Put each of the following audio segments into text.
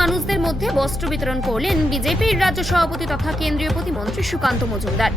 মানুষদের মধ্যে বস্ত্র বিতরণ করলেন বিজেপির রাজ্য সভাপতি তথা কেন্দ্রীয় প্রতিমন্ত্রী সুকান্ত মজুমদার।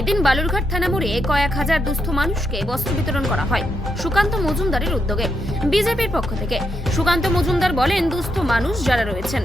এদিন বালুরঘাট থানা মোড়ে কয়েক হাজার দুস্থ মানুষকে বস্ত্র বিতরণ করা হয় সুকান্ত মজুমদারের উদ্যোগে বিজেপির পক্ষ থেকে। সুকান্ত মজুমদার বলেন দুস্থ মানুষ যারা রয়েছেন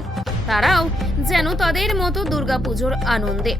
তারাও যেন তাদের মতো দুর্গাপুজোর আনন্দে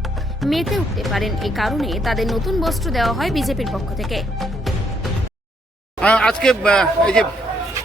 মেতে উঠতে পারেন। এই কারণে তাদের নতুন বস্ত্র দেওয়া হয় বিজেপির পক্ষ থেকে। আজকে এই যে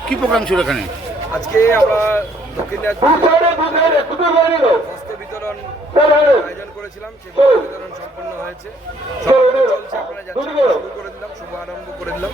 কি প্রোগ্রাম ছিল এখানে? আজকে আমরা দক্ষিণ বস্ত্র বিতরণ আয়োজন করেছিলাম সেই বস্ত্র বিতরণ সম্পন্ন হয়েছে। সম্পূর্ণ চলছে আপনারা যাচ্ছেন শুরু করে দিলাম শুভ আরম্ভ করে দিলাম।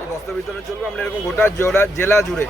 এই বস্ত্র বিতরণ চলবে। আমরা এরকম গোটা জোড়া জেলা জুড়ে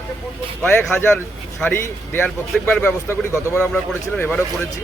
কয়েক হাজার শাড়ি দেওয়ার প্রত্যেকবার ব্যবস্থা করি। গতবার আমরা করেছিলাম এবারও করেছি।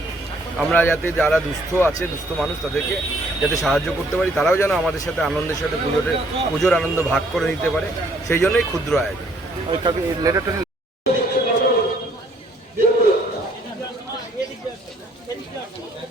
আমরা যাতে যারা দুস্থ আছে দুস্থ মানুষ তাদেরকে যাতে সাহায্য করতে পারি তারাও যেন আমাদের সাথে আনন্দের সাথে পুজোতে পুজোর আনন্দ ভাগ করে নিতে পারে। সেই জন্যই ক্ষুদ্র আয়োজন ওই কাকে- এই লেটারটা নিন।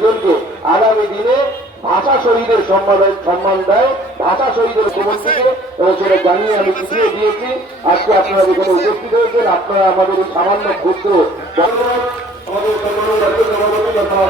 পর্যন্ত আগামী দিনে ভাষা শহীদের সম্মান সম্মান দেয়, ভাষা শহীদের মুখ্যমন্ত্রীকে এবং সেটা জানিয়ে আমি বুঝিয়ে দিয়েছি। আজকে আপনারা যেখানে উপস্থিত হয়েছেন, আপনারা আমাদের সামান্য ক্ষুদ্র আমাদের সম্মানিত রাজ্য সভাপতি তথা